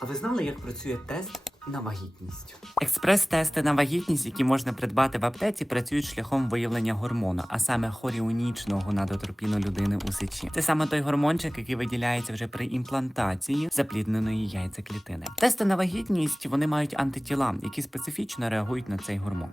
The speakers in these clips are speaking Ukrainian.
А ви знали, як працює тест на вагітність? Експрес-тести на вагітність, які можна придбати в аптеці, працюють шляхом виявлення гормону, а саме хоріонічного гонадотропіну людини у сечі. Це саме той гормончик, який виділяється вже при імплантації заплідненої яйцеклітини. Тести на вагітність вони мають антитіла, які специфічно реагують на цей гормон.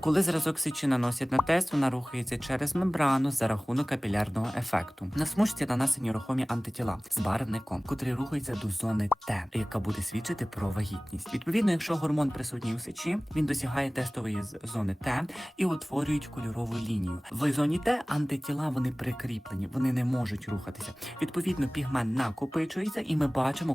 Коли зразок сечі наносять на тест, вона рухається через мембрану за рахунок капілярного ефекту. На смужці нанесені рухомі антитіла з барвником, котрий рухається до зони Т, яка буде свідчити про вагітність. Відповідно, якщо гормон присутній у сечі, він досягає тестової зони Т і утворюють кольорову лінію. В зоні Т антитіла вони прикріплені, вони не можуть рухатися. Відповідно, пігмент накопичується, і ми бачимо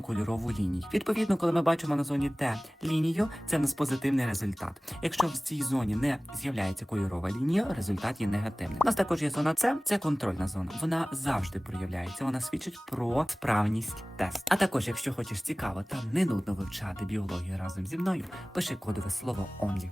кольорову лінію. Відповідно, коли ми бачимо на зоні Т лінію, це нас позитивний результат. Якщо в цій зоні не з'являється кольорова лінія, результат є негативний. У нас також є зона С, це контрольна зона. Вона завжди проявляється. Вона свідчить про справність тест. А також, якщо хочеш цікаво та не нудно вивчати біологію разом зі мною, пиши кодове слово ONLY.